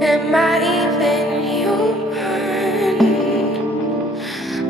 Am I even human?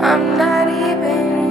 I'm not even